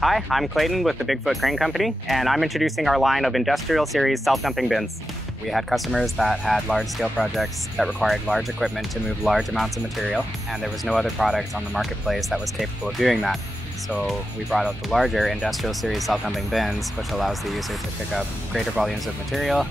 Hi, I'm Clayton with the Bigfoot Crane Company, and I'm introducing our line of industrial series self-dumping bins. We had customers that had large-scale projects that required large equipment to move large amounts of material, and there was no other product on the marketplace that was capable of doing that. So we brought out the larger industrial series self-dumping bins, which allows the user to pick up greater volumes of material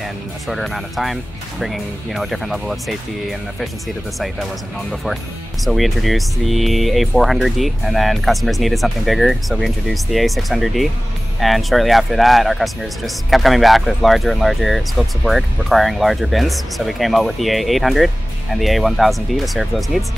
in a shorter amount of time, bringing you know a different level of safety and efficiency to the site that wasn't known before. So we introduced the A400D, and then customers needed something bigger, so we introduced the A600D. And shortly after that, our customers just kept coming back with larger and larger scopes of work requiring larger bins. So we came out with the A800 and the A1000D to serve those needs.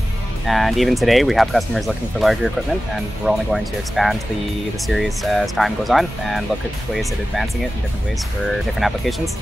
And even today, we have customers looking for larger equipment, and we're only going to expand the, the series as time goes on and look at ways at advancing it in different ways for different applications.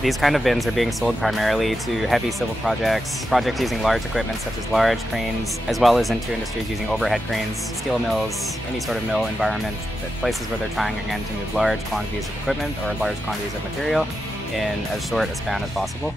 These kind of bins are being sold primarily to heavy civil projects, projects using large equipment such as large cranes, as well as into industries using overhead cranes, steel mills, any sort of mill environment, places where they're trying again to move large quantities of equipment or large quantities of material in as short a span as possible.